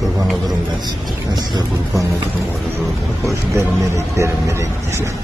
Kurban olurum ben size. Ben size kurban olurum olur olur. Koş benim meleklerim meleklerim.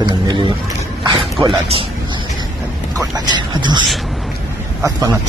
Benim meleğim. Gol at. Gol at. Hadi vur. At bana at.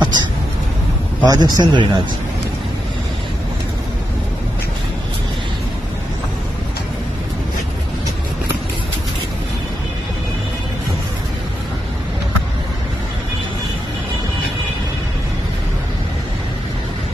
At. Badem sen de oyna hadi.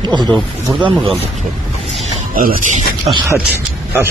Oldu. Buradan mı kaldık? Al hadi. Al hadi. Al.